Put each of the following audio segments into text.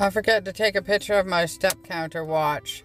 I forget to take a picture of my step counter watch.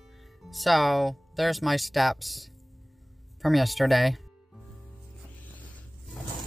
So there's my steps from yesterday.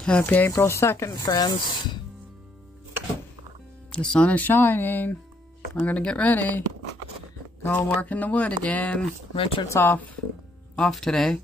Happy April 2nd, friends. The sun is shining. I'm gonna get ready. Go work in the wood again. Richard's off off today.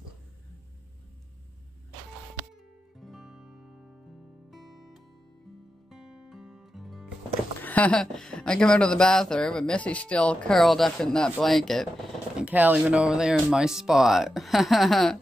I come out of the bathroom, but Missy's still curled up in that blanket, and Callie went over there in my spot.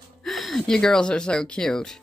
you girls are so cute.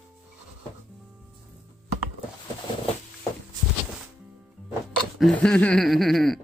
it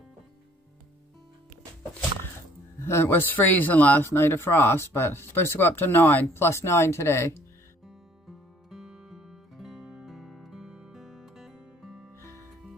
was freezing last night, a frost, but it's supposed to go up to 9, plus 9 today.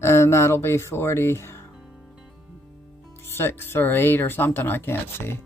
And that'll be 46 or 8 or something, I can't see.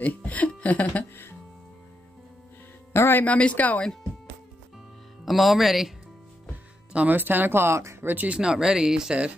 all right, Mommy's going. I'm all ready. It's almost 10 o'clock. Richie's not ready, he said.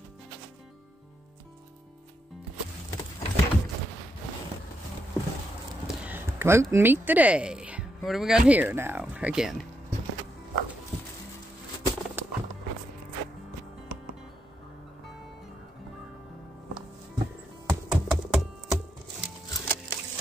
Come out and meet the day. What do we got here now, again?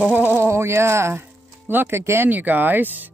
Oh, yeah. Look again, you guys.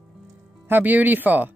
How beautiful.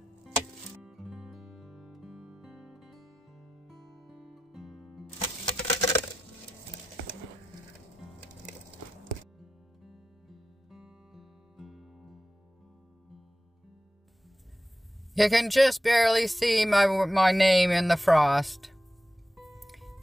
You can just barely see my, my name in the frost.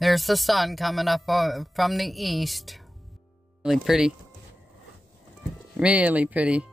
There's the sun coming up uh, from the east. Really pretty. Really pretty.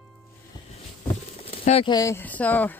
Okay, so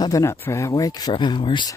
I've been up for awake for hours.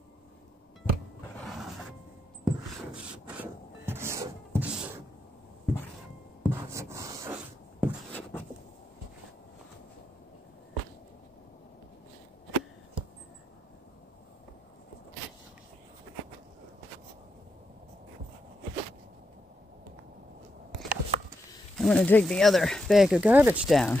I'm going to dig the other bag of garbage down.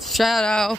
Shadow.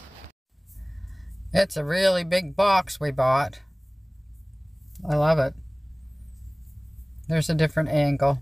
It's a really big box we bought. I love it. There's a different angle.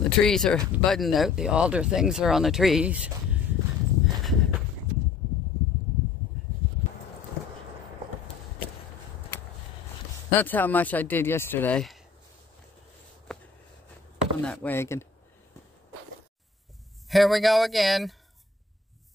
The trees are budding out. The alder things are on the trees. That's how much I did yesterday on that wagon. Here we go again.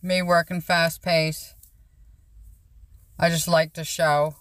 Me working fast pace. I just like to show.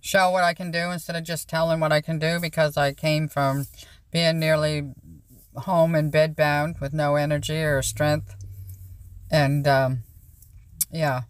Show what I can do instead of just telling what I can do because I came from being nearly home and bed bound with no energy or strength. And, um, yeah.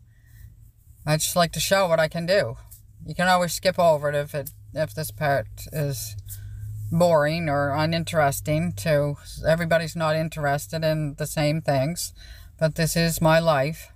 I just like to show what I can do. You can always skip over it if it if this part is boring or uninteresting to everybody's not interested in the same things. But this is my life.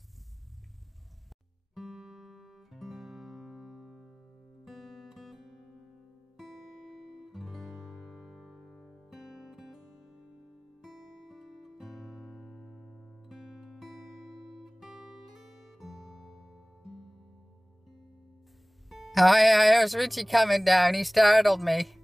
Oh yeah, there's Richie coming down. He startled me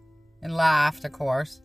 and laughed, of course.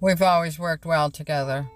We've always worked well together.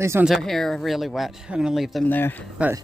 These ones are here really wet. I'm going to leave them there. But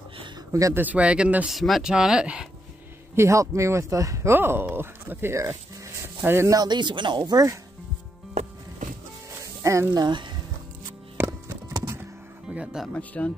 we got this wagon this much on it. He helped me with the... Oh, look here. I didn't know these went over. And uh, we got that much done.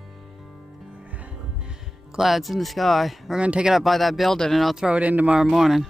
Clouds in the sky. We're going to take it up by that building and I'll throw it in tomorrow morning.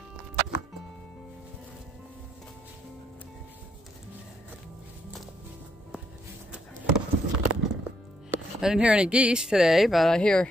Didn't hear any geese today, but I hear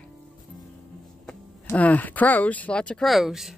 uh, crows, lots of crows.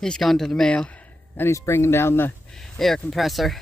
He's gone to the mail and he's bringing down the air compressor.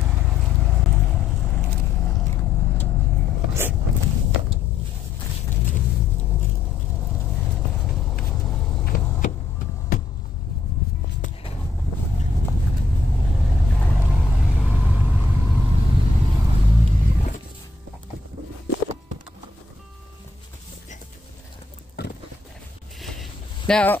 Now,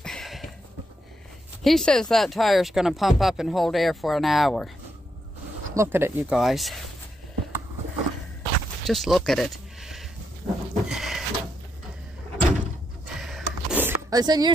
he says that tire's going to pump up and hold air for an hour. Look at it, you guys. Just look at it. I said, you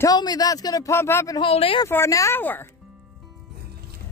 told me that's going to pump up and hold air for an hour.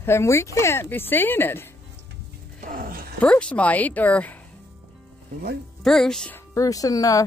And we can't be seeing it. Bruce might, or Bruce, Bruce and uh,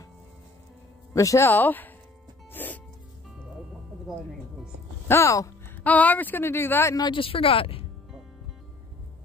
Michelle. Oh, oh, I was going to do that and I just forgot.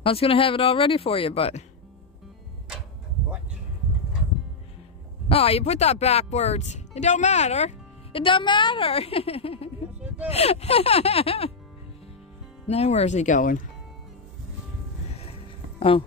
I was going to have it all ready for you, but. What? Oh, you put that backwards. It don't matter. It don't matter. Yes, it does. now where's he going? Oh.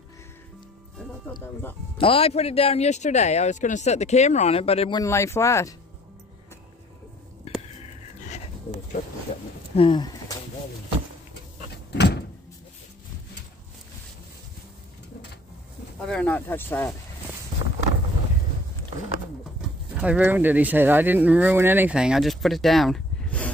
I thought that was up. Oh, I put it down yesterday. I was going to set the camera on it, but it wouldn't lay flat. I better not touch that. I ruined it, he said. I didn't ruin anything. I just put it down.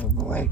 Oh boy.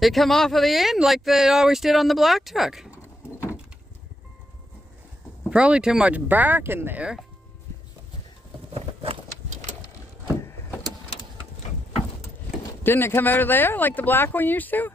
it come off of the end like they always did on the black truck. Probably too much bark in there. Didn't it come out of there like the black one used to?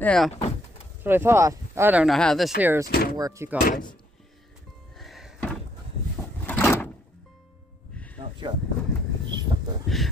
Yeah, that's what I thought. I don't know how this here is going to work, you guys.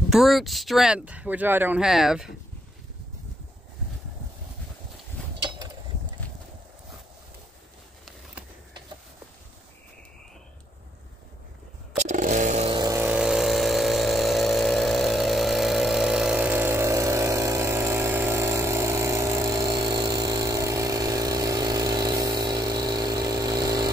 Brute strength, which I don't have.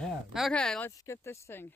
Yeah. Okay, let's get this thing.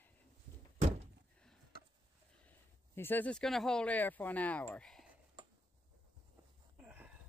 He says it's going to hold air for an hour.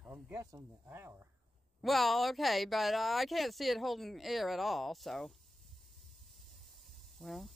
I'm guessing the hour. Well, okay, but uh, I can't see it holding air at all, so. Well,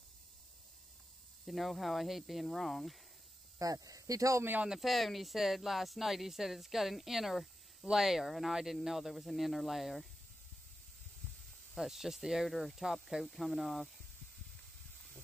you know how I hate being wrong. But he told me on the phone, he said last night, he said it's got an inner layer, and I didn't know there was an inner layer. That's just the outer top coat coming off.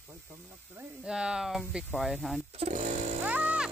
Looks like coming up today. Oh, be quiet, hon. Ah!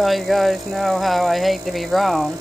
Well, you guys know how I hate to be wrong.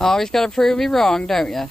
Always got to prove me wrong, don't you?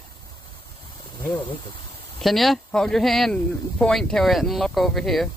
Can you? Hold your hand and point to it and look over here.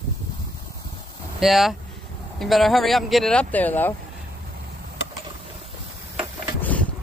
Yeah? You better hurry up and get it up there, though.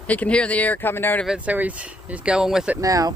He can hear the air coming out of it, so he's he's going with it now.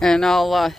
And I'll, uh...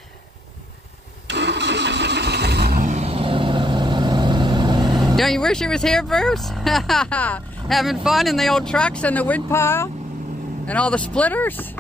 Don't you wish you was here, Bruce? Having fun in the old trucks and the wood pile? And all the splitters?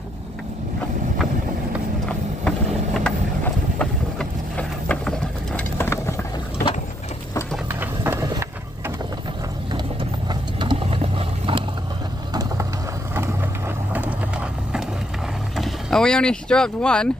Oh, we only dropped one.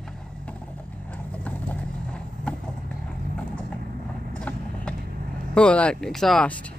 Oh, that exhaust.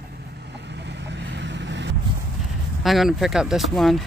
I'm going to pick up this one.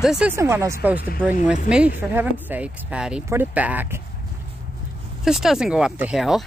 This isn't what I'm supposed to bring with me. For heaven's sakes, Patty, put it back. This doesn't go up the hill.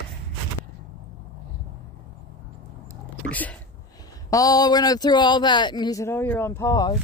Oh, I went through all that and he said, oh, you're on pause.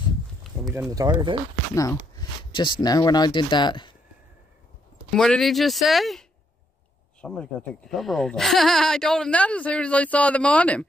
Have we done the tire too? No, just now when I did that. What did he just say? Somebody's going to take the coveralls off. I told him that as soon as I saw them on him.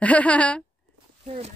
Here it is.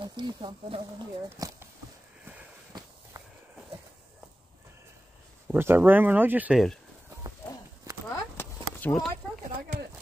I see something over here. Where's that ramen I just said? What? So Oh. I took it. I got it.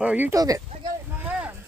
Oh, you took it. I got it in my arm.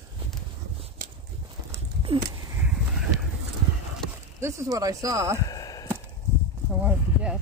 This is what I saw. I wanted to get.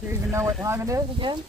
Do you even know what time it is again?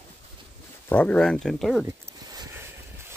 Probably around 10.30.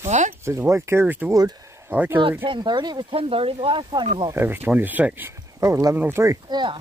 What? See, the wife carries the wood. I Not carried, ten thirty. It was ten thirty the last time you looked. it was 26. Oh, 11.03. Yeah.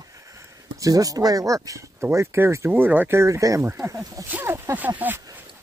See, that's the way it works. The wife carries the wood, I carry the camera.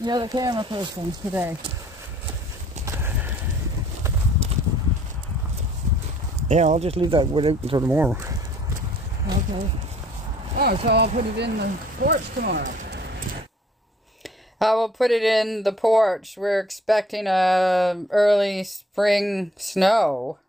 You're the camera person today. Yeah, I'll just leave that wood open until tomorrow. Okay. Oh, so I'll put it in the porch tomorrow. I will put it in the porch. We're expecting a early spring snow.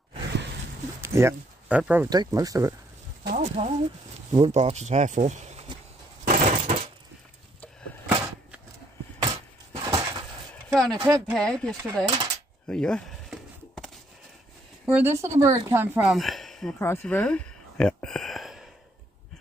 Yeah, that'd probably take most of it. Okay. The wood box is half full. Found a tent peg yesterday. Oh, yeah. Where'd this little bird come from? From across the road? Yeah.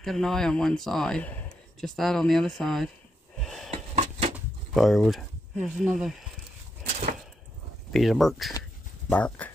Got an eye on one side. Just that on the other side. Firewood. Here's another. Piece of birch. Bark.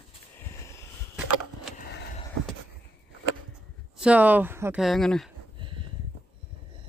So, okay, I'm gonna.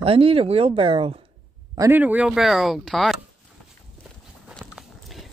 I need a wheelbarrow. I need a wheelbarrow tie.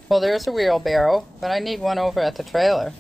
Well, there's a wheelbarrow, but I need one over at the trailer.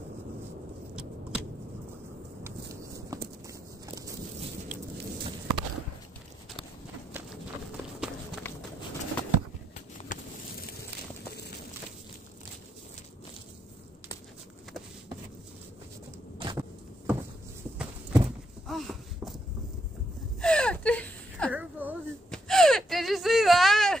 Did you see that?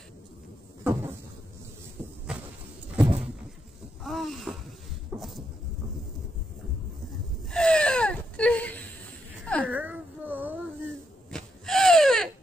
Oh.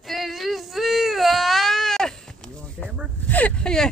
Did you see that? You on camera? Yeah.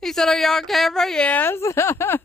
he camera? Yes.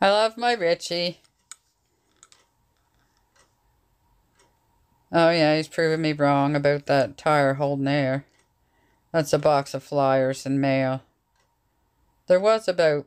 I love my Richie. Oh, yeah, he's proving me wrong about that tire holding air. That's a box of flyers and mail. There was about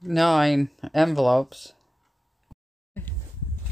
nine envelopes.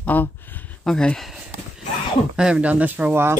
Oh, okay. I haven't done this for a while.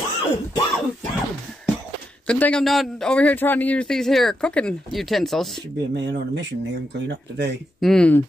Good thing I'm not over here trying to use these here cooking utensils. Should be a man on a mission here and clean up today. Hmm.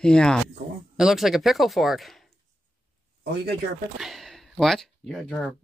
Yeah. It looks like a pickle fork. Oh, you got jar of pickles? What? You got jar of,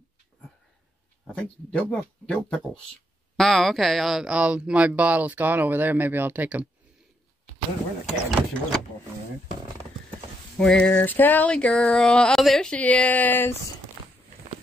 I think, dill, dill pickles. Oh, okay. I'll, I'll, my bottle's gone over there. Maybe I'll take them. Where, where the cat? She wasn't popping around. Where's Callie girl? Oh, there she is.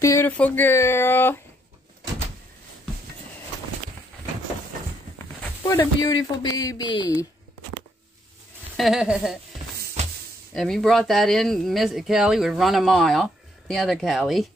Beautiful girl. What a beautiful baby. if you brought that in, Miss Callie would run a mile. The other Callie.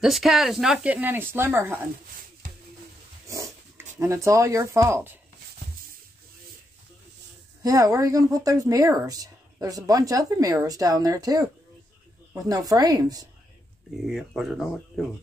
This cat is not getting any slimmer, hun. And it's all your fault. Yeah, where are you going to put those mirrors? There's a bunch of other mirrors down there, too. With no frames. Yeah, I don't know what to do.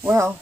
Well.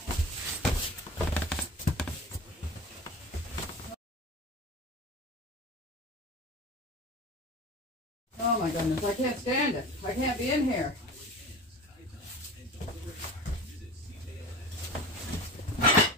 Oh my goodness, I can't stand it. I can't be in here. I've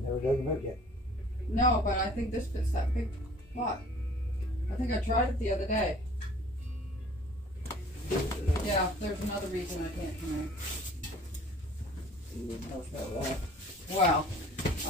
never dug them out yet. No, but I think this fits that big pot. I think I tried it the other day. Yeah, there's another reason I can't come in. Well,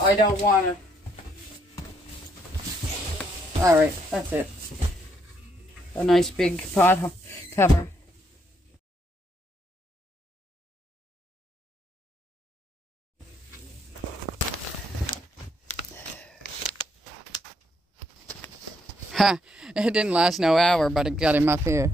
I don't want to. All right, that's it. A nice big pot cover. It didn't last no hour, but it got him up here.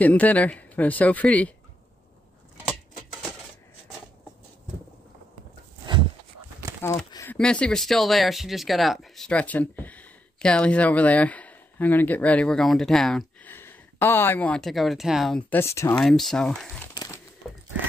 Getting thinner, but it's so pretty. Oh, Missy was still there. She just got up, stretching. Kelly's over there. I'm going to get ready. We're going to town. Oh, I want to go to town this time, so.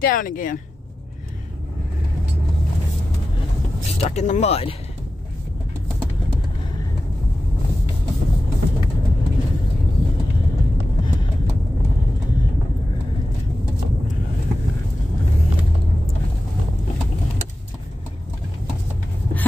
Down again. Stuck in the mud.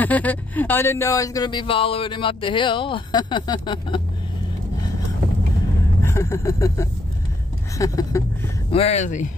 I didn't know I was going to be following him up the hill. Where is he?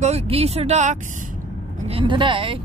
No go geese or ducks again today.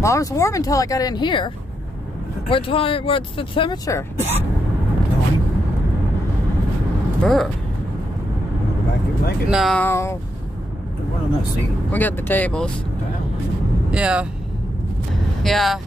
Well, it was warm until I got in here. What time? What's the temperature? Nine. Brr. Go back your blanket. No, There's one on that seat. we got the tables. Yeah, yeah.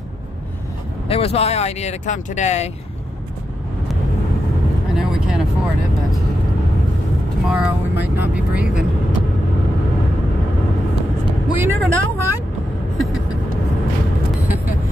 It was my idea to come today. I know we can't afford it, but tomorrow we might not be breathing. Well, you never know, hon.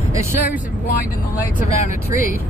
it shows him winding the legs around a tree.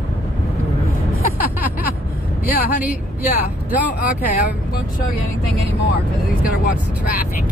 yeah, honey. Yeah. Don't. Okay, I won't show you anything anymore because he's got to watch the traffic.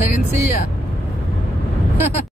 They didn't see ya.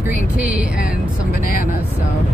green tea and some bananas, so.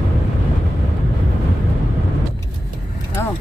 Oh.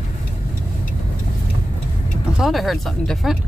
I thought I heard something different.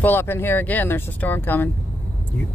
Pull up in here again. There's a storm coming. Yep.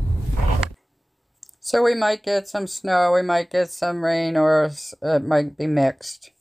So we might get some snow, we might get some rain, or it might be mixed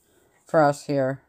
for us here.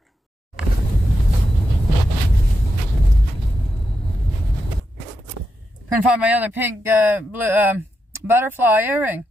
Couldn't find my other pink uh, blue, um, butterfly earring.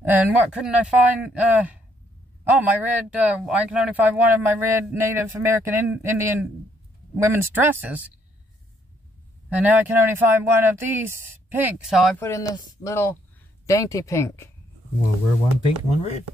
And what couldn't I find? Uh, oh, my red. Uh, I can only find one of my red Native American in, Indian women's dresses. And now I can only find one of these pink, so I put in this little dainty pink. Well, wear one pink, one red.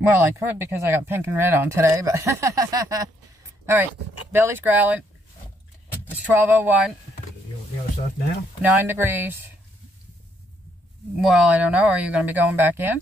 Well, I could because I got pink and red on today, but... All right, belly's growling. It's 12.01, You want the other stuff now? 9 degrees. Well, I don't know. Are you going to be going back in?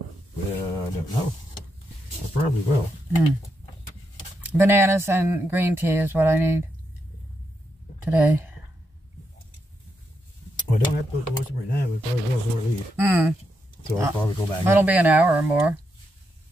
Uh, I don't know. I probably will. Bananas and green tea is what I need today. Well, I don't have to put the wash right now. We probably will before I leave. Hmm. So I'll probably go back. It'll be an hour or more.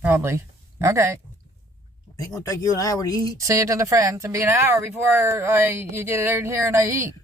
Probably. Okay. Ain't gonna take you an hour to eat. See you to the friends. It'll be an hour before I you get it out here and I eat.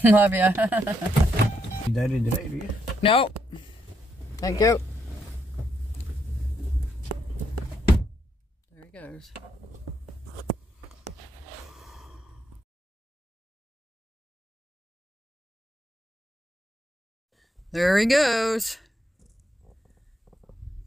Love ya. You that in today, do you? nope. Thank you. There he goes. There he goes.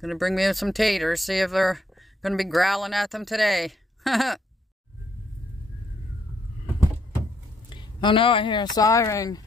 Gonna bring me some taters, see if they're gonna be growling at them today. oh no, I hear a siren.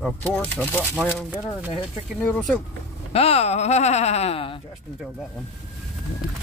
Of course, I brought my own dinner and they had chicken noodle soup. Oh, Justin told that one.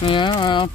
yeah, well,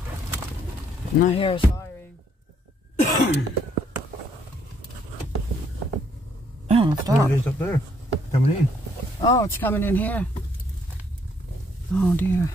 and I hear a siren. oh, stop. it is up there. Coming in. Oh, it's coming in here. Oh dear.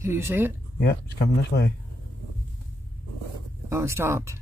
Can you see it? Yeah, it's coming this way. Oh, it stopped.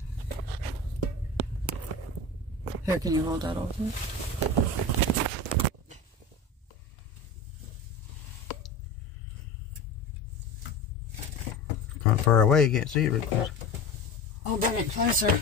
Here, can you hold that over? Kind of far away, you can't see it. I'll bring it closer.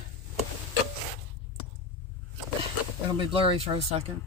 It'll be blurry for a second.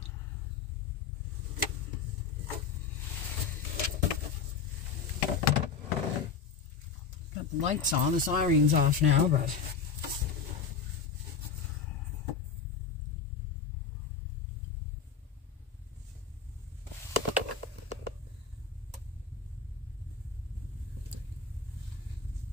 Lights on, the siren's off now, but.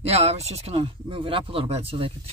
Yeah, I was just gonna move it up a little bit so they could.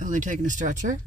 Oh, they taking a stretcher?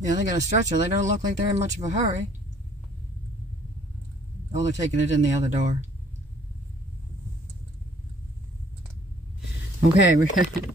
Yeah, they got a stretcher. They don't look like they're in much of a hurry. Oh, they're taking it in the other door. Okay, we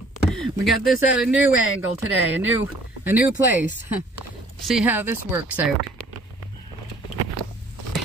we got this at a new angle today, a new a new place. See how this works out.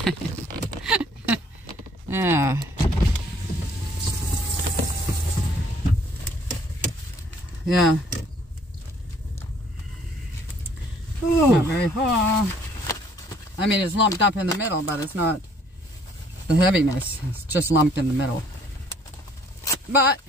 yeah. Yeah. Not Oh, very far. I mean, it's lumped up in the middle, but it's not the heaviness. It's just lumped in the middle. But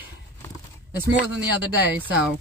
it's more than the other day, so.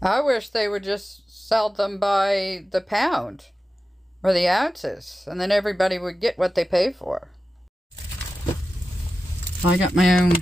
I wish they would just sell them by the pound or the ounces, and then everybody would get what they pay for. I got my own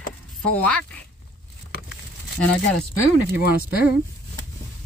fork, and I got a spoon if you want a spoon.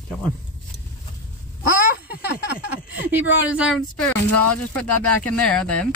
come on. Oh! he brought his own spoon, so I'll just put that back in there then.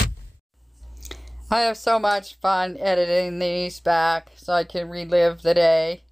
I have so much fun editing these back so I can relive the day,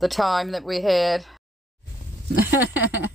the time that we had.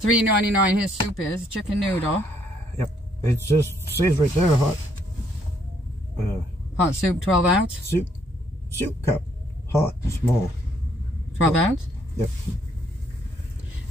Three ninety nine. His soup is chicken noodle, Yep. It just says right there, hot uh, hot soup, twelve ounce, soup, soup cup, hot, small. twelve ounce. Yep.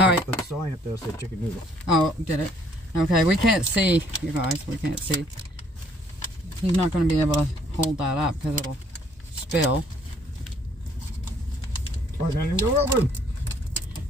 All right. But the sign up there said chicken noodle. Oh, did it? Okay, we can't see, you guys. We can't see. He's not going to be able to hold that up because it'll spill. I can't go open.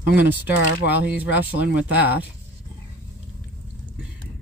I'm gonna starve while he's wrestling with that.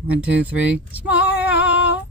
One, two, three. Smile!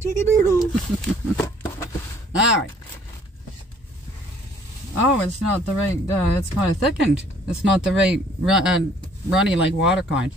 Chicky doodle. Alright. Oh, it's not the right, uh, it's kind of thickened. It's not the right ru- uh, runny like water kind.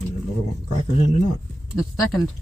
Another one. Crackers in the nut. It's thickened.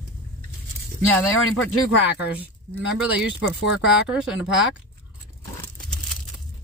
Yeah, they already put two crackers. Remember they used to put four crackers in a pack?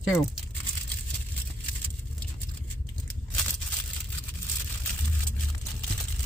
Two.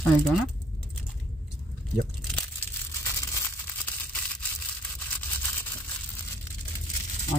Are you gonna?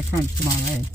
Crunched them already.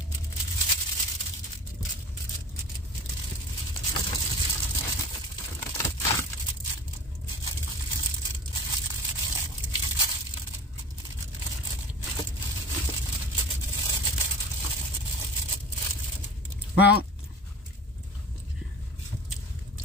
Well,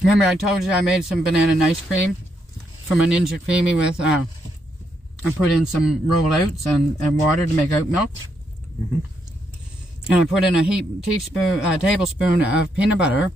remember I told you I made some banana ice cream from a Ninja Creami with, uh, I put in some roll outs and, and water to make oat milk. Mhm. And I put in a heap, teaspoon, uh, tablespoon of peanut butter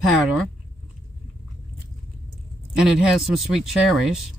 powder. And it has some sweet cherries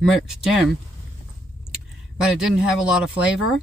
mixed in. But it didn't have a lot of flavor.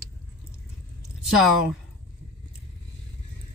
So,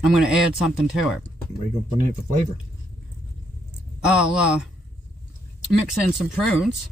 I'm going to add something to it. What are you gonna put in it for flavor? I'll uh, mix in some prunes.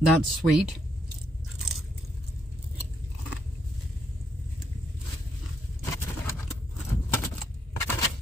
That's sweet.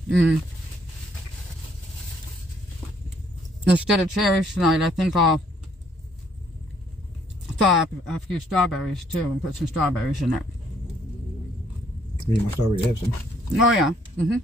Mm. Instead of cherries tonight, I think I'll thaw up a few strawberries too and put some strawberries in it. Me must already have some. Oh yeah. Mm-hmm.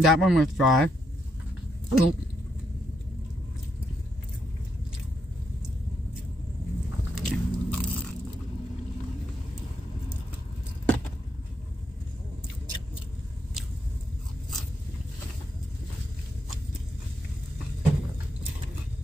That one was dry.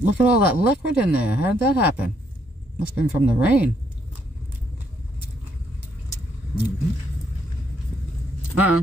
Look at all that liquid in there. How did that happen? Must have been from the rain. Mm-hmm. Uh,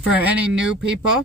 for any new people,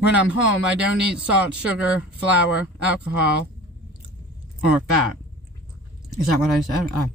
when I'm home, I don't eat salt, sugar, flour, alcohol, or fat. Is that what I said? Uh,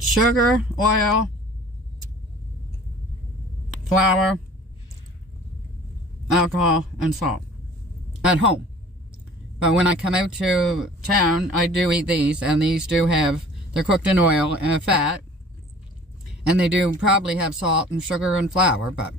sugar, oil, flour, alcohol, and salt at home. But when I come out to town, I do eat these, and these do have, they're cooked in oil and fat, and they do probably have salt and sugar and flour, but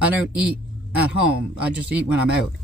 I don't eat at home. I just eat when I'm out.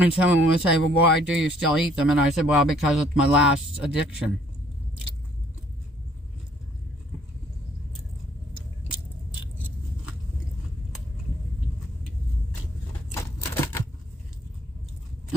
And someone would say, well, why do you still eat them? And I said, well, because it's my last addiction.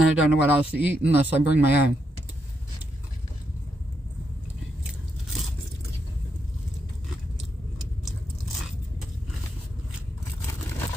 And I don't know what else to eat unless I bring my own.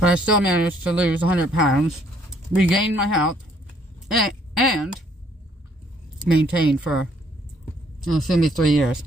But I still managed to lose 100 pounds, regain my health, and, maintain for, it's be three years.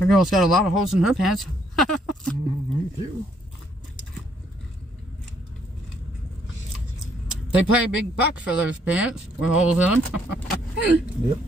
The girl's got a lot of holes in her pants. Mm-hmm. too. They pay big bucks for those pants with holes in them. Yep.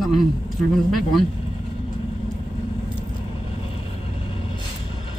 Uh-uh. Here comes a big one.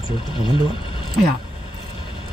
Should I put the window up? Yeah.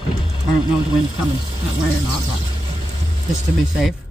I don't know if the wind's coming that way or not, but just to be safe.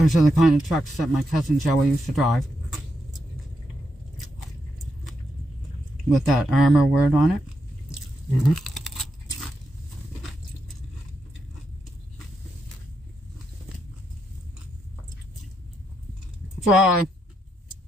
Those are the kind of trucks that my cousin Joey used to drive. With that Armour word on it. Mm-hmm. Fly.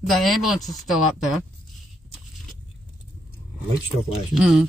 The ambulance is still up there. Light still flashing. Mm.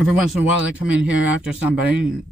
Every once in a while, they come in here after somebody.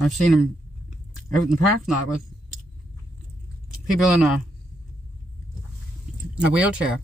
I've seen them out in the parking lot with people in a a wheelchair.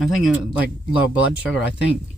I think it was like low blood sugar. I think.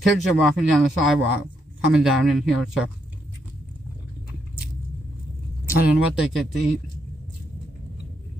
Kids are walking down the sidewalk, coming down in here, so I don't know what they get to eat.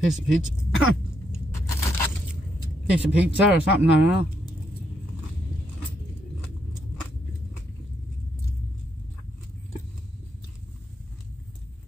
Piece of pizza. Piece of pizza or something, I don't know.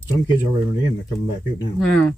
Some kids are already in, they're coming back out now. Yeah.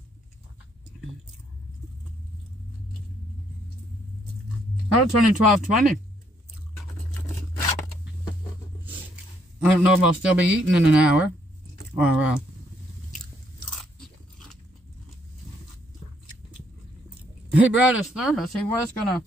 Oh, 2012 20. I don't know if I'll still be eating in an hour, or uh, he brought his thermos. He was gonna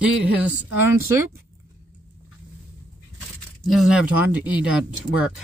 eat his own soup. He doesn't have time to eat at work,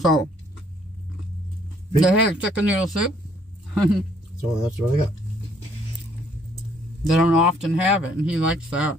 so the here chicken noodle soup. So that's what I got. They don't often have it, and he likes that.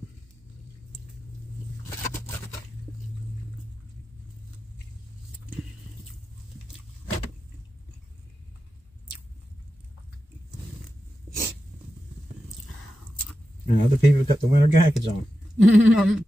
And other people got the winter jackets on. when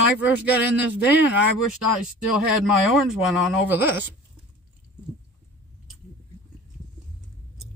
I first got in this van, I wished I still had my orange one on over this.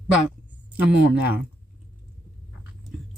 But I'm warm now.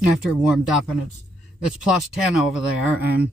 After it warmed up, and it's it's plus 10 over there, and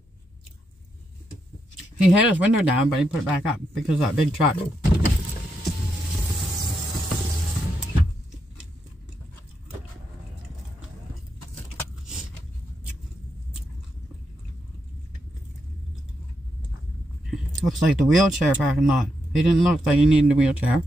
he had his window down, but he put it back up because that big truck. Looks like the wheelchair parking lot. He didn't look like he needed a wheelchair.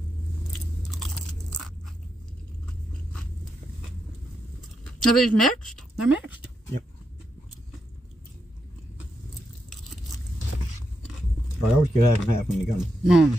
Are these mixed? They're mixed. Yep. I always get half and half when you them. Mm.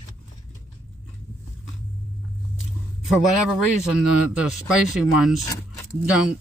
For whatever reason, the, the spicy ones don't,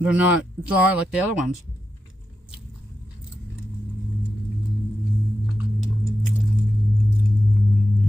they're not dry like the other ones.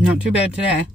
Not too bad today.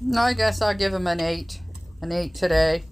No, I guess I'll give him an 8. An 8 today.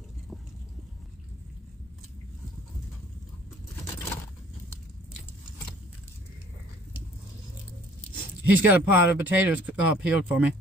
He's got a pot of potatoes uh, peeled for me.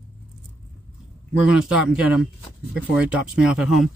We're going to stop and get him before he drops me off at home.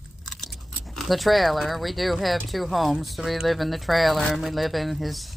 The trailer. We do have two homes. So we live in the trailer and we live in his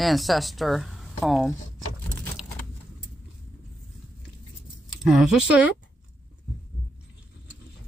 ancestor home. There's a soup.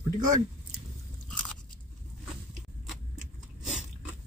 Pretty good.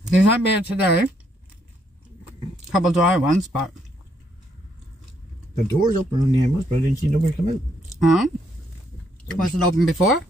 These aren't bad today. A Couple dry ones, but The door's open on the ambulance, but I didn't see nobody come out. huh? Was it open before?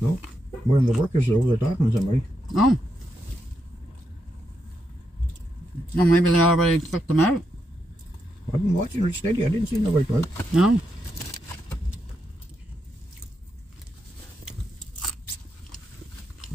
No. One of the workers over there talking to somebody. Oh. Well, maybe they already took them out. I've been watching it steady. I didn't see nobody come out. No.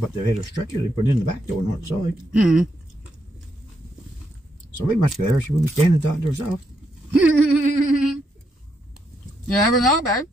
But they had a stretcher they put in the back door and outside. Hmm. Somebody must be there. She wouldn't be standing talking to herself. you never know, babe.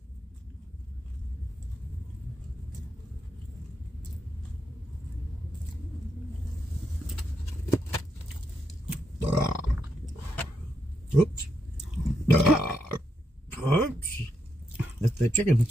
Oops. Oops. That's the chicken.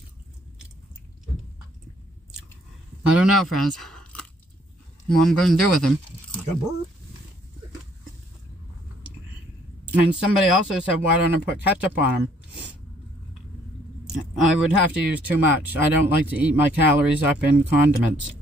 I don't know, friends. What I'm going to do with him. Bird. And somebody also said, why don't I put ketchup on them? I would have to use too much. I don't like to eat my calories up in condiments.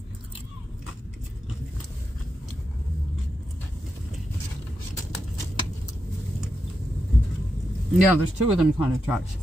Yeah, there's two of them kind of trucks.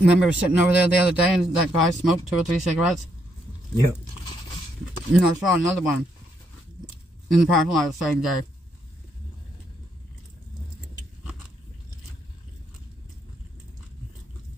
Remember sitting over there the other day and that guy smoked two or three cigarettes? Yep. And I saw another one in the parking lot the same day.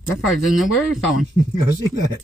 That guy didn't know where he was going. I see that.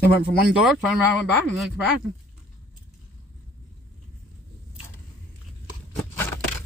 They went from one door, turned around, went back, and then came back.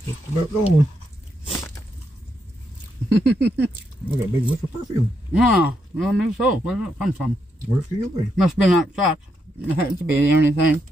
Just about going. I got a big whiff of perfume. Yeah, I mean so. Where did it come from? Where Where's the be? Must have been that truck. It had to be the only thing.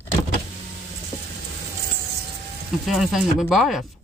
It's the only thing that would buy us.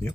Yep.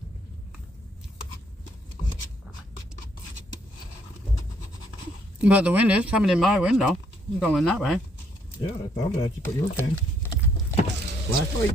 But the wind is coming in my window. I'm going that way. Yeah, I found that. You put your tank. Last night.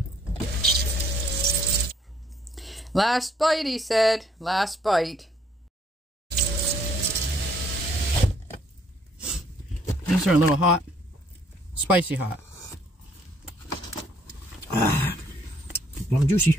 Last bite, he said. Last bite. These are a little hot. Spicy hot. Plum juicy.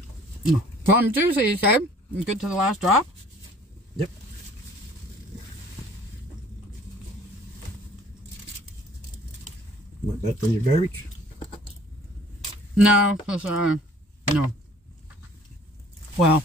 Plum juicy, he said. Good to the last drop. Yep. Want that for your garbage? No, because uh, no. Well,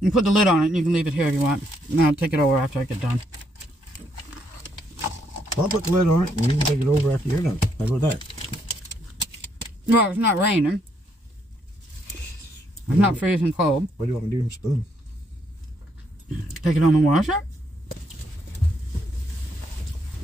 you can put the lid on it and you can leave it here if you want. I'll take it over after I get done. I'll put the lid on it and you can take it over after you're done. How about that? Well, it's not raining. It's not freezing cold. What do you want me to do with a spoon? Take it home and wash it.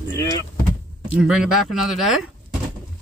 Yeah. And bring it back another day.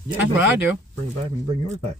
Yeah, That's what I do. Bring it back and bring yours back.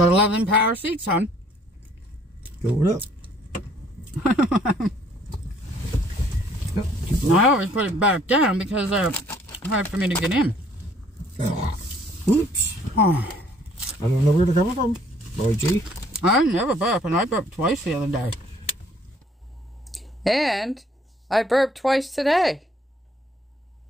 Gotta love them power seats, son. Going up. Yep, keep I always put it back down because they're hard for me to get in. Oh. Oops. Oh, I don't know where they're coming from. Boy, gee. I never burp, and I burped twice the other day. And I burped twice today.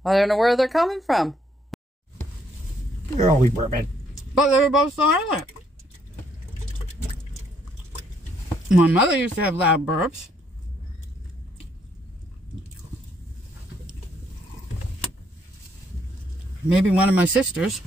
I don't know where they're coming from. They're always burping. But they were both silent. My mother used to have loud burps. Maybe one of my sisters.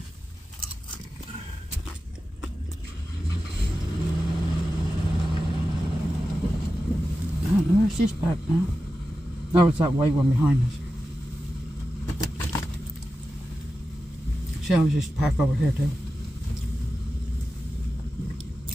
I don't know where she's back now. No, it's that white one behind us. She always used to park over here too.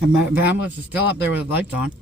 And the ambulance is still up there with the lights on.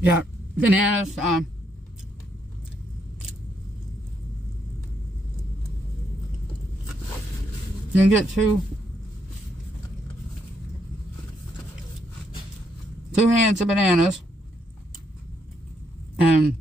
Yeah, bananas. Um, you can get two hands of bananas and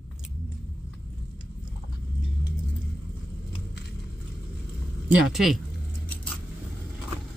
yeah, tea.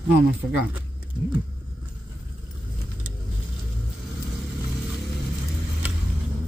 Oh, I almost forgot.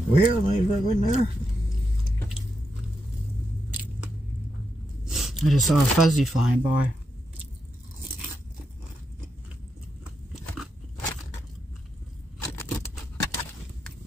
Well, might as well go. I just saw a fuzzy flying by.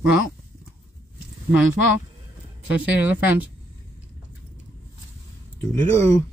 Well, might as well. So see to the fence. Doodle-doo.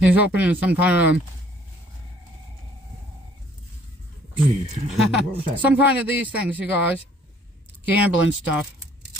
He's opening some kind of some kind of these things, you guys. Gambling stuff.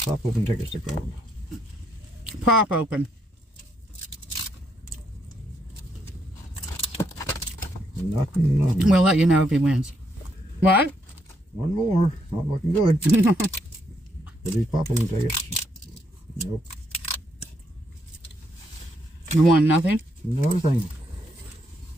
Pop open tickets to go. Pop open. Nothing, nothing. We'll let you know if he wins. What? One more. Not looking good. For these pop open tickets. Nope. You won nothing? Another thing.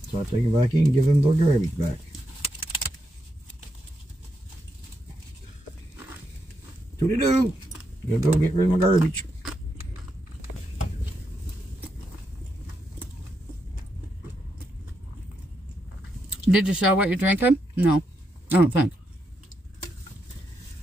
So I take it back in and give them their garbage back. Toodle doo. Gotta go get rid of my garbage. Did you show what you're drinking? No, I don't think.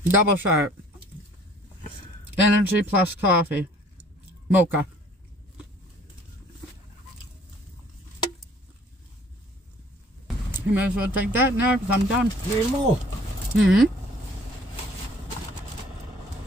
Double sharp. Energy plus coffee. Mocha. You might as well take that now because I'm done. Need more. Mm-hmm.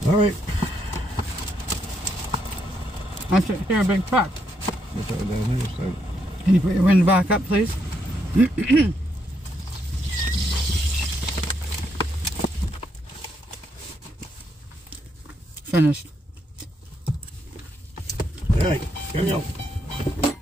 All right. I should hear a big truck. Let's have it down here. So, Can you put your window back up, please? Finished. all right. Come on.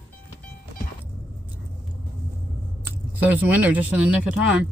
Close the window just in the nick of time.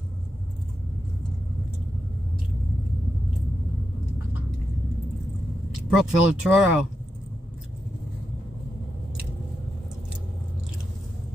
Brookville Toro.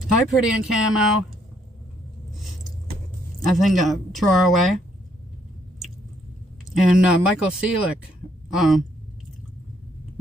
Hi, pretty in camo. I think uh, Truro way. And uh, Michael Seelick. Um,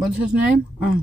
what's his name? Uh,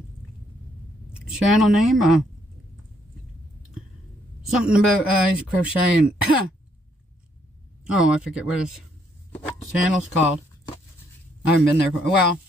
channel name? Uh, Something about uh, he's crocheting. oh, I forget what his channel's called. I haven't been there for well.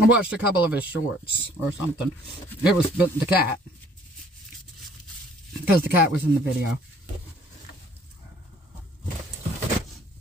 I watched a couple of his shorts or something. It was the the cat because the cat was in the video.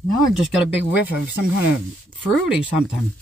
Now I just got a big whiff of some kind of fruity something.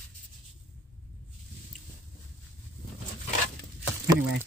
Anyway.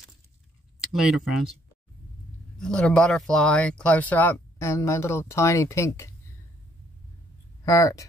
Later, friends. A little butterfly close up and my little tiny pink heart.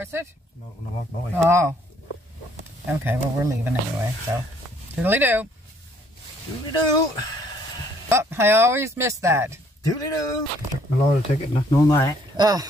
Is it? Not I walk by. Oh. Okay, well, we're leaving anyway, so. Doodly doo. Doodly doo. Oh, I always miss that. Doodly doo. Took my lottery ticket, not knowing that. Ugh.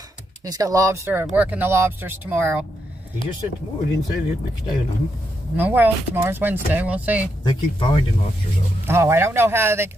He's got lobster, working the lobsters tomorrow. He just said tomorrow. He didn't say the next day or nothing. Oh, well, tomorrow's Wednesday. We'll see. They keep finding lobsters though. Oh, I don't know how they.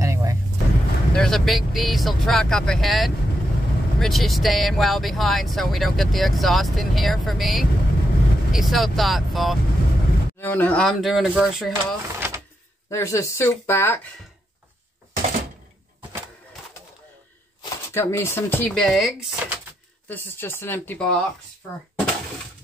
Anyway, there's a big diesel truck up ahead. Richie's staying well behind so we don't get the exhaust in here for me. He's so thoughtful. Doing a, I'm doing a grocery haul. There's a soup back. Got me some tea bags. This is just an empty box for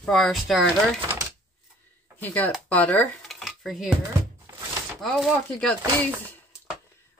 for our starter. He got butter for here. Oh, look, you got these.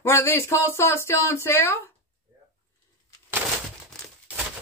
What are these coleslaw still on sale?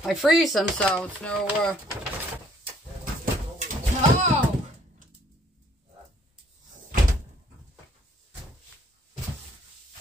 I freeze them, so it's no, uh... Oh!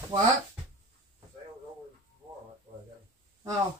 What? Oh.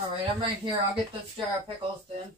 Alright, I'm right here. I'll get this jar of pickles then.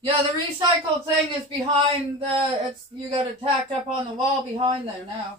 Yeah, the recycled thing is behind the, it's, you got it tacked up on the wall behind there now.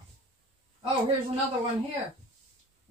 Oh, here's another one here.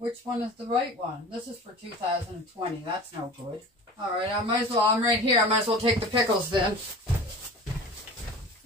Which one is the right one? This is for 2020. That's no good. All right, I might as well, I'm right here. I might as well take the pickles then.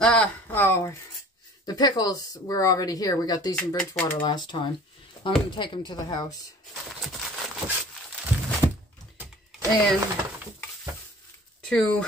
Ah, oh, the pickles were already here. We got these in Bridgewater last time. I'm going to take them to the house. And to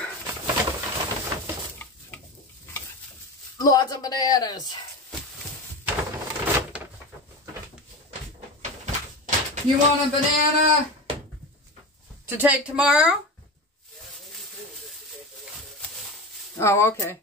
lots of bananas. You want a banana to take tomorrow? Oh, okay.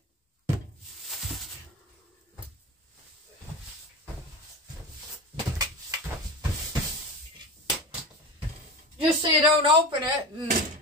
Just so you don't open it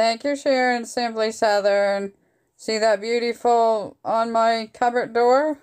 Thank you, Sharon Simply Southern. See that beautiful on my cupboard door?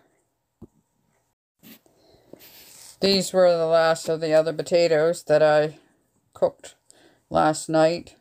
These were the last of the other potatoes that I cooked last night.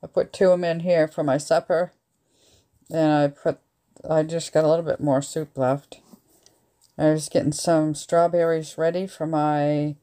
I put two of them in here for my supper. Then I put I just got a little bit more soup left. I was getting some strawberries ready for my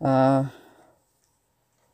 uh,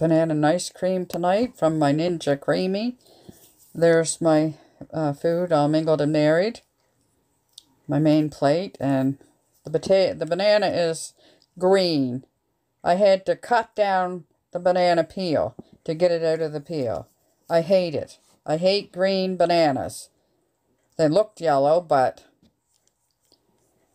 banana ice cream tonight from my Ninja Creami. There's my uh, food all mingled and married. My main plate and the potato. The banana is green. I had to cut down the banana peel to get it out of the peel. I hate it. I hate green bananas. They looked yellow, but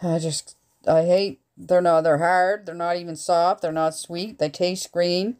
I just I hate they're not they're hard, they're not even soft, they're not sweet, they taste green.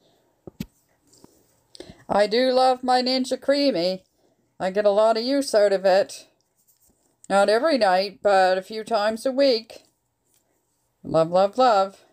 I do love my Ninja Creami. I get a lot of use out of it. Not every night, but a few times a week. Love, love, love.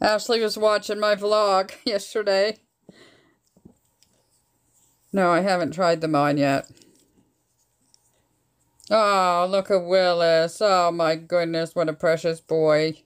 Ashley was watching my vlog yesterday. No, I haven't tried them on yet. Oh, look at Willis. Oh, my goodness, what a precious boy.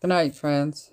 Good night, friends.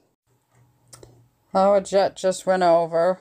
Oh, a jet just went over.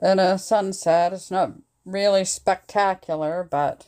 And a sunset. It's not really spectacular, but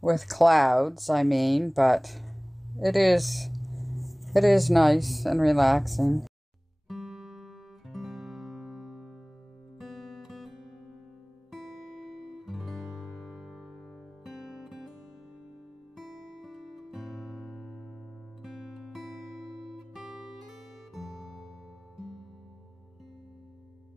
with clouds, I mean, but it is it is nice and relaxing.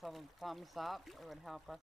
Us thumbs up, it would help us